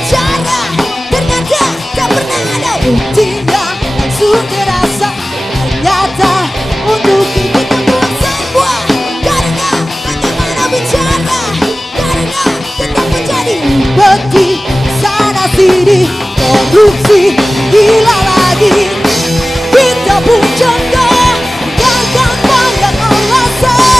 berbicara. Ternyata tak pernah ada buktinya Sudah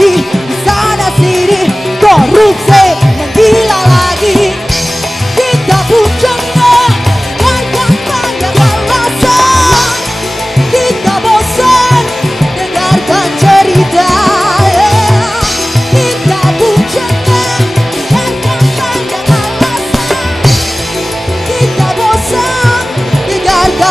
y Sara corrupción.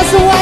那是我。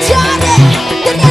Johnny,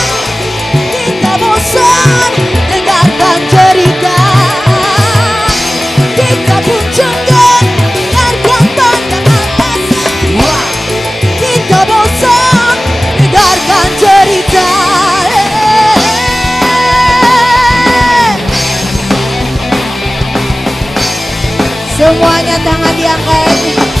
Semuanya tangan diangkat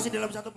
masih dalam satu